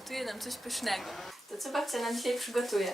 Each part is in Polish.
która ugotuje nam coś pysznego. To co babcia nam dzisiaj przygotuje?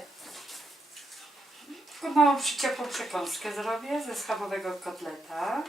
Taką małą ciepłą przekąskę zrobię ze schabowego kotleta,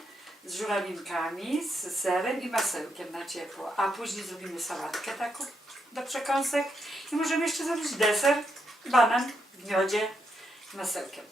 z żurawinkami, z serem i masełkiem na ciepło. A później zrobimy sałatkę taką do przekąsek i możemy jeszcze zrobić deser, banan w miodzie masełkiem.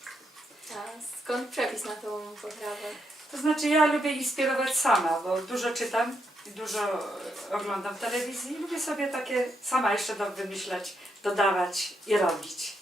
A skąd przepis na tą potrawę? To znaczy ja lubię inspirować sama, bo dużo czytam i dużo e, oglądam telewizji i lubię sobie takie sama jeszcze do wymyślać, dodawać i robić.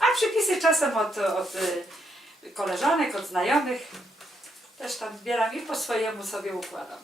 A przepisy czasem od, od y, koleżanek, od znajomych też tam zbieram i po swojemu sobie układam.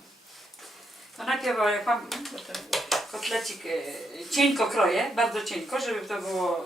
No najpierw jak mam ten kotlecik y, cienko kroję, bardzo cienko, żeby to było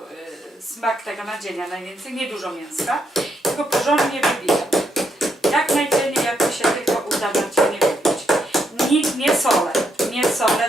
smak tego nadzienia najwięcej, nie dużo mięska, tylko porządnie wybijam. Jak najcieniej, jak mi się tylko uda nadzienie wybić. Nic nie solę, nie solę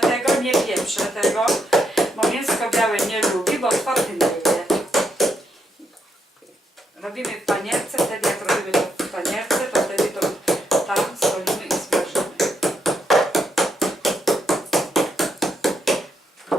pieprzę tego, bo mięsko białe nie lubi, bo twardy nie lubię. Robimy w panierce, wtedy jak robimy to w panierce, to wtedy to tam solimy i smażymy.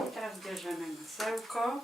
I teraz bierzemy masełko,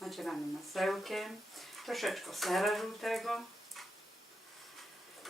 nacieramy masełkiem, troszeczkę sera żółtego,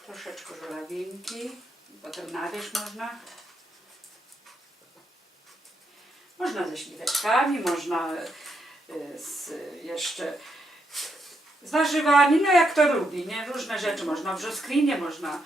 troszeczkę żurawinki, potem na wierzch można. Można ze śliweczkami, można y, z, jeszcze z warzywami, no jak to lubi, nie? Różne rzeczy można w brzoskwinie, można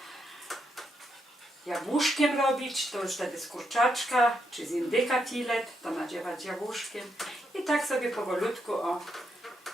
jabłuszkiem robić, to już wtedy z kurczaczka, czy z indyka filet, to nadziewać jabłuszkiem. I tak sobie powolutku o,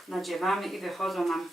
nadziewamy i wychodzą nam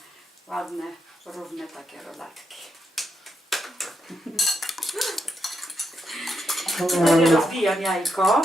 ładne, równe takie rodatki. Wtedy rozbijam jajko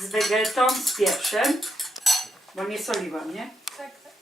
z wegetą, z pieprzem, bo nie soliłam, nie? Tak, tak.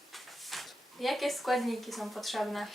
Jakie składniki są potrzebne?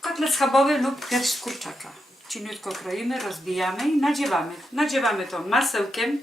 Kotlet schabowy lub pierś kurczaka. Cieniutko kroimy, rozbijamy i nadziewamy. Nadziewamy to masełkiem,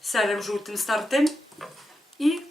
serem żółtym startym i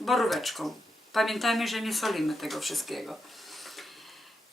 boróweczką. Pamiętajmy, że nie solimy tego wszystkiego.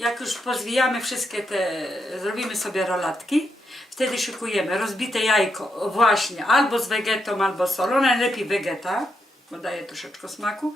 Jak już pozwijamy wszystkie te, zrobimy sobie rolatki, wtedy szykujemy rozbite jajko właśnie albo z wegetą, albo solą, najlepiej wegeta, bo daje troszeczkę smaku.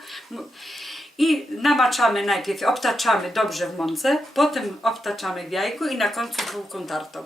I namaczamy najpierw, obtaczamy dobrze w mące, potem obtaczamy w jajku i na końcu bułką tartą.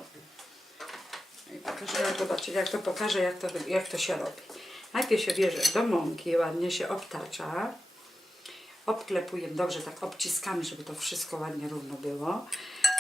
I pokażę, jak jak to pokażę, jak to, jak to się robi. Najpierw się bierze do mąki, ładnie się obtacza. Obklepujemy dobrze, tak obciskamy, żeby to wszystko ładnie równo było.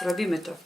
Robimy to w,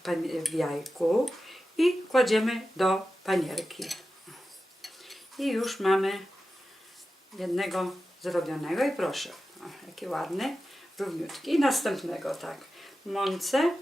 w jajku i kładziemy do panierki. I już mamy jednego zrobionego i proszę, o, jaki ładny, równiutki. I następnego tak, mące,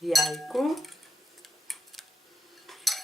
w jajku.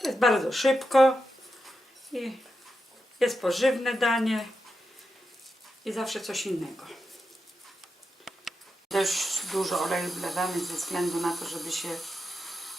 To jest bardzo szybko i jest pożywne danie i zawsze coś innego. Też dużo oleju wlewamy ze względu na to, żeby się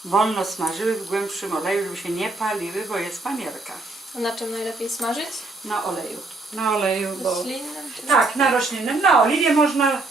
wolno smażyły w głębszym oleju, żeby się nie paliły, bo jest panierka. A na czym najlepiej smażyć? Na oleju. Na oleju, bo... Roślinnym? Czy... Tak, na roślinnym. Na oliwie można,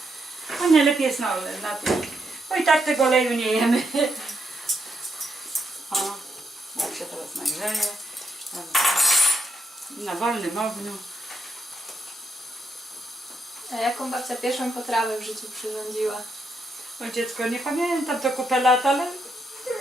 a najlepiej jest na, ole- na tym. Bo i tak tego oleju nie jemy. O, jak się teraz nagrzeje. Na wolnym ogniu. A jaką babcia pierwszą potrawę w życiu przyrządziła? O dziecko, nie pamiętam to kupę lat, ale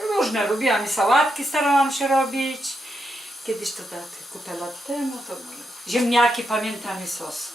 różne robiłam i sałatki starałam się robić. Kiedyś to tak kupę lat temu, to może ziemniaki pamiętam i sos.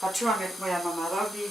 Patrzyłam jak moja mama robi.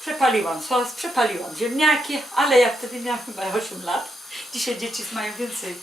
Przepaliłam sos, przepaliłam ziemniaki, ale ja wtedy miałam chyba 8 lat. Dzisiaj dzieci mają więcej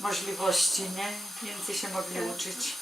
możliwości, nie? Więcej się mogli uczyć.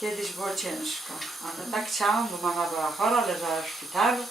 Kiedyś było ciężko, ale tak chciałam, bo mama była chora, leżała w szpitalu.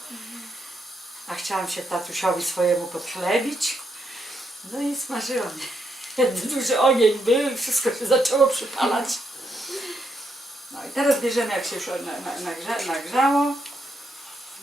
A chciałam się tatusiowi swojemu podchlebić. No i smażyłam. Duży ogień był wszystko się zaczęło przypalać. No i teraz bierzemy, jak się już na, na, nagrza, nagrzało.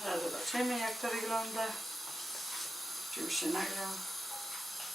Zaraz zobaczymy, jak to wygląda. Czy już się nagrzał.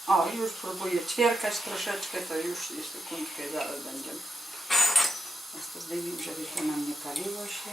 O, już próbuję ćwierkać troszeczkę, to już jest sekundkę, zaraz będzie. Teraz to zdejmijmy, żeby to nam nie paliło się.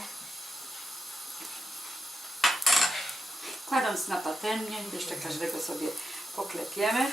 Kładąc na patelnię, jeszcze każdego sobie poklepiemy.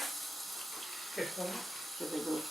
żeby był.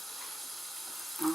O.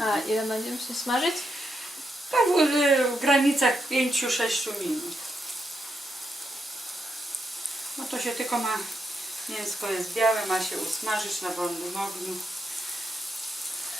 A ile będziemy się smażyć? Tak w, w granicach 5-6 minut. No to się tylko ma, mięsko jest białe, ma się usmażyć na wolnym ogniu.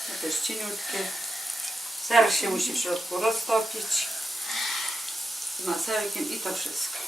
To też cieniutkie. Ser się musi w środku roztopić z masełkiem i to wszystko.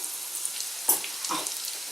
O,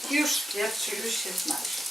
już pierwszy już się smaży.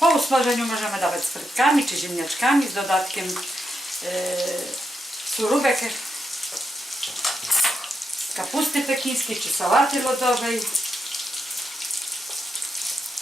Po usmażeniu możemy dawać z frytkami czy ziemniaczkami z dodatkiem yy, surówek kapusty pekińskiej czy sałaty lodowej.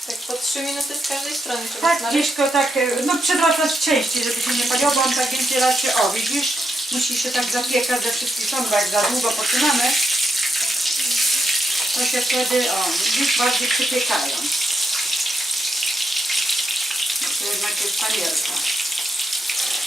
Tak po 3 minuty z każdej strony trzeba Tak, smażyć. gdzieś go tak, e, no przewracać częściej, żeby się nie paliło, bo on tak więcej raz się, o widzisz, musi się tak zapiekać ze wszystkich stron, bo jak za długo poczynamy, to się wtedy, o, widzisz, bardziej przypiekają. To jednak jest panierka.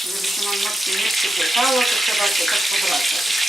Żeby się nam mocno nie przypiekało, to trzeba się tak powracać.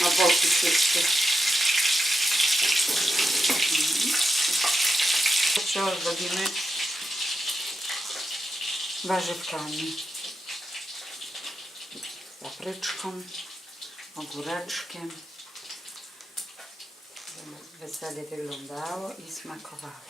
Na boki wszystkie. Jeszcze ozdobimy warzywkami. Papryczką, ogóreczkiem. Żeby wyglądało i smakowało.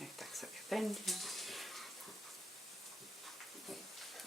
Niech tak sobie będzie.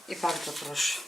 I bardzo proszę.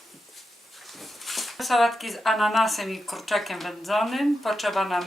Sałatki z ananasem i kurczakiem wędzonym. Potrzeba nam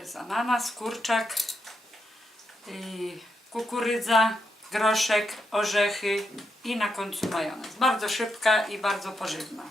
jest ananas, kurczak, kukurydza, groszek, orzechy i na końcu majonez. Bardzo szybka i bardzo pożywna.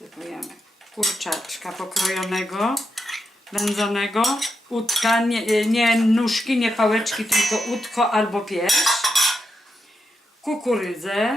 Wypojemy kurczaczka pokrojonego, wędzonego, udka, nie, nie nóżki, nie pałeczki, tylko udko albo pierś, kukurydzę,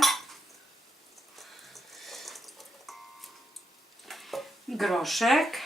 groszek.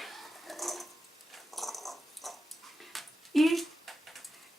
I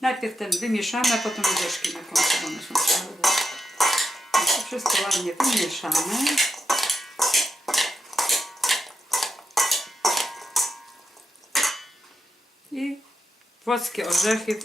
najpierw ten wymieszamy, a potem orzeszki na końcu, one są wszystko ładnie wymieszamy. I włoskie orzechy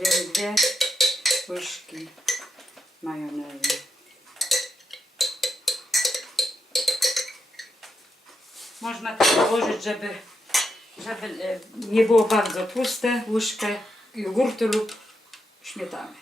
Kładziemy dwie łyżki majonezu. Można to położyć, żeby, żeby e, nie było bardzo tłuste, łyżkę jogurtu lub śmietany.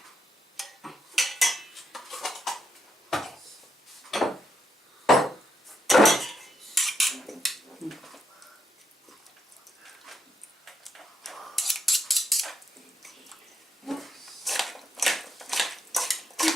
I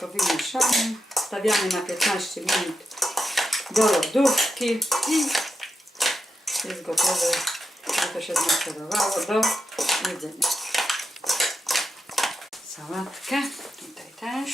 to wymieszamy. Stawiamy na 15 minut do lodówki i jest gotowe, żeby to się zmacerowało do jedzenia. Sałatkę tutaj też.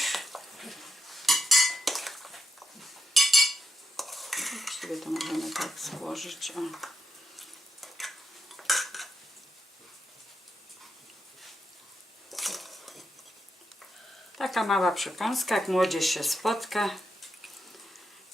Właściwie to możemy tak złożyć. O. Taka mała przekąska, jak młodzież się spotka.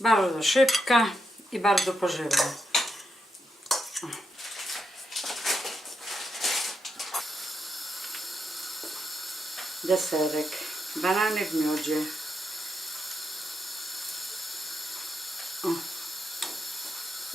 Bardzo szybka i bardzo pożywna. Deserek. Banany w miodzie. O.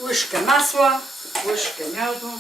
Łyżkę masła, łyżkę miodu.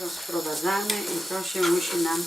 Rozprowadzamy i to się musi nam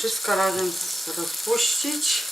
wszystko razem rozpuścić.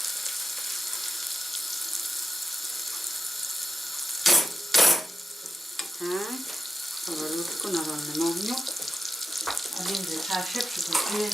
Tak, powolutku na wolnym ogniu. A w międzyczasie przygotuję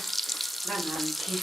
bananki.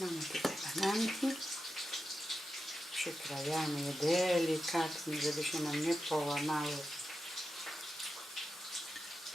Mamy tutaj bananki. Przykrajamy je delikatnie, żeby się nam nie połamały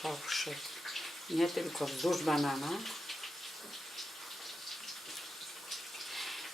poprzek. Nie tylko wzdłuż banana.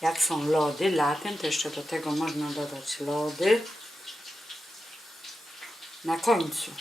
Jak są lody latem, to jeszcze do tego można dodać lody na końcu.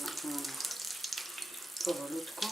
Zaczynamy powolutku.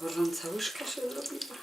Gorąca łyżka się zrobiła.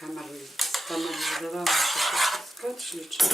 Kameraliz- Kameralizowała się wszystko ślicznie.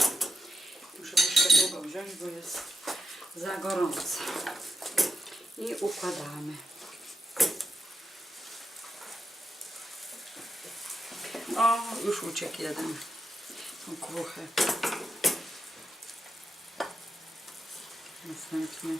Muszę łyżkę długo wziąć, bo jest za gorąca. I układamy. O, już uciekł jeden. Są kruche. Następny.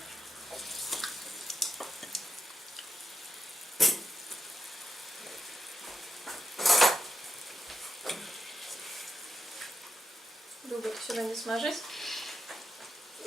Długo to się będzie smażyć?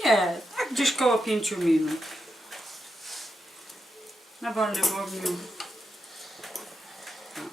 Nie, tak gdzieś koło 5 minut. Na wolnym ogniu. No.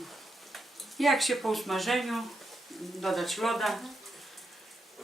Jak się po usmażeniu dodać loda,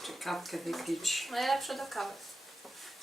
czy kawkę wypić. Najlepsze do kawy.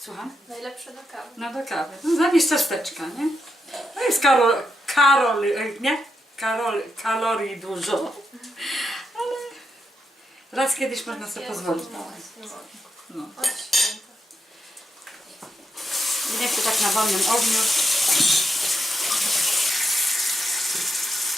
Słucham? Najlepsze do kawy. No do kawy. No zamieść ciasteczka, nie? To jest karol, karol, nie? Karol, kalorii dużo. Ale raz kiedyś można sobie pozwolić. No. Od święta. I niech to tak na wolnym ogniu.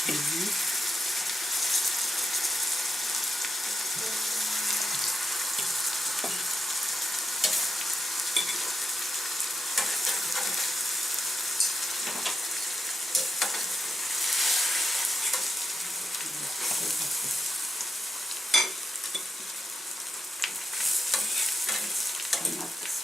Mhm.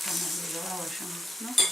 Skanalizowała się mocno.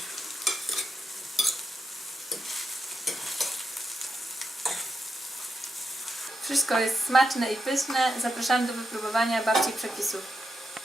Wszystko jest smaczne i pyszne. Zapraszam do wypróbowania babci przepisów.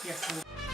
To?